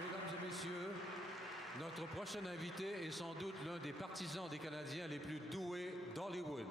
Mesdames et messieurs, notre prochain invité est sans doute l'un des partisans des Canadiens les plus doués d'Hollywood.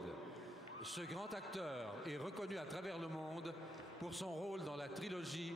Ce grand acteur est reconnu à travers le monde pour son rôle dans la trilogie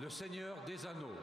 Le Seigneur des Anneaux.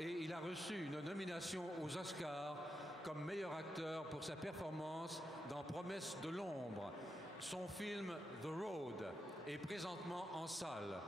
Et il a reçu une nomination aux Oscars comme meilleur acteur pour sa performance dans Promesse de l'ombre. Son film The Road est présentement en salle.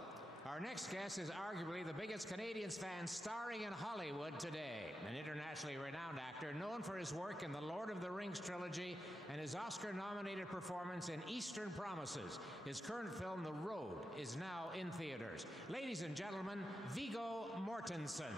Our next guest is arguably the biggest Canadians fan starring in Hollywood today. An internationally renowned actor known for his work in the Lord of the Rings trilogy and his Oscar nominated performance in Eastern Promises. His current film, The Road, is now in theaters. Ladies and gentlemen, Vigo Mortensen.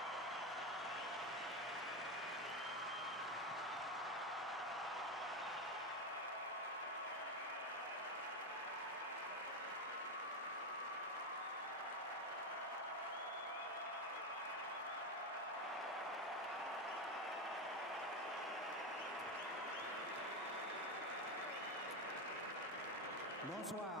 Bonsoir.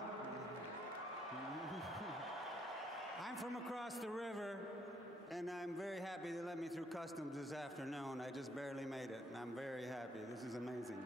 I'm from across the river, and I'm very happy they let me through customs this afternoon. I just barely made it, and I'm very happy. This is amazing.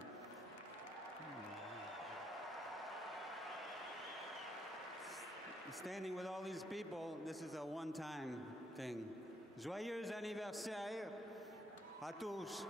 Standing with all these people, this is a one time thing. Joyeux anniversaire à tous.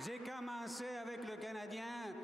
J'ai commencé avec le Canadien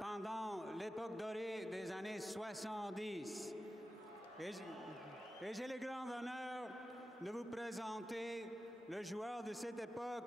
pendant, l'époque dorée des années 70. Et j'ai le grand honneur de vous présenter le joueur de cette époque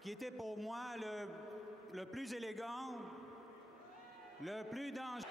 qui était pour moi le, le plus élégant, le plus dangereux.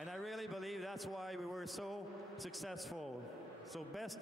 And I really believe that's why we were so successful. So best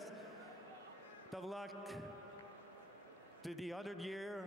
of luck to the 100 year.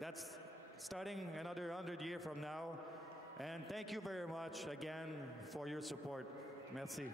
That's starting another 100 year from now. And thank you very much again for your support. Merci.